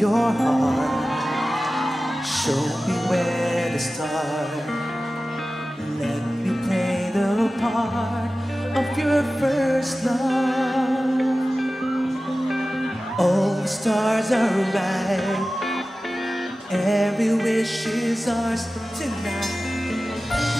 your heart. Show me where to start. Let me play the part of your first love. All the stars are right. Every wish is ours tonight.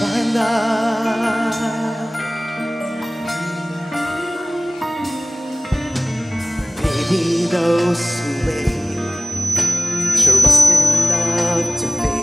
My love. Baby, those who wait to be.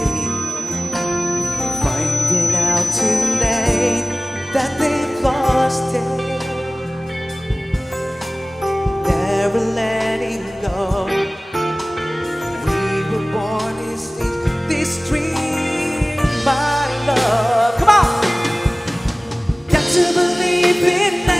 Finding out today that they've lost it. Never letting go. We were born in this dream, my. Come on! Got to believe in that.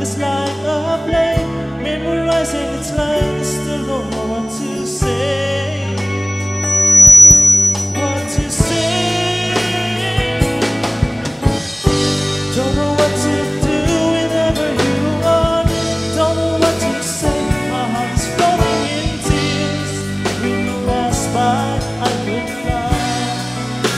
the sky a late, memorizing its lines.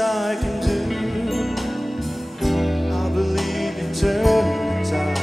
I can do. I believe in turning time.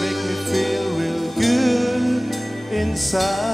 Make me feel real good inside.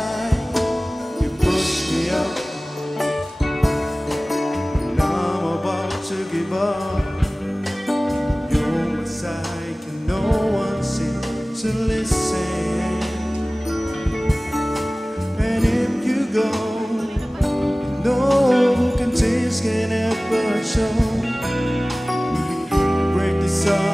Break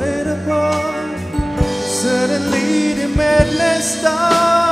it apart. Suddenly the madness starts.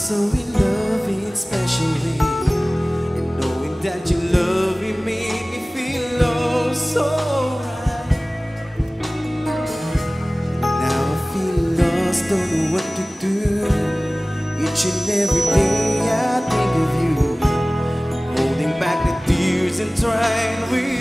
so in love, it's especially. And knowing that you love me made me feel oh so right. Now I feel lost, don't know what to do. Each and every day I think of you, holding back the tears and trying with.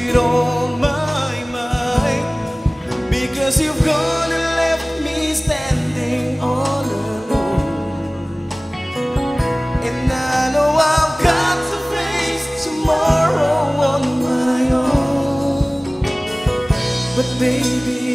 But baby,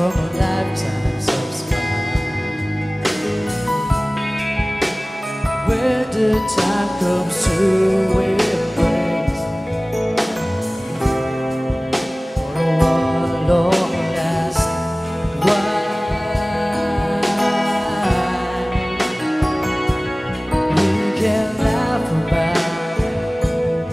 from a lifetime of the time comes to wait.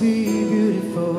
be beautiful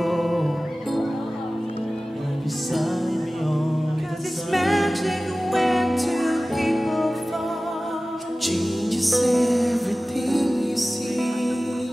when you sign me on. Cause it's magic when two people fall. It changes everything you see.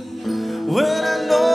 When I know.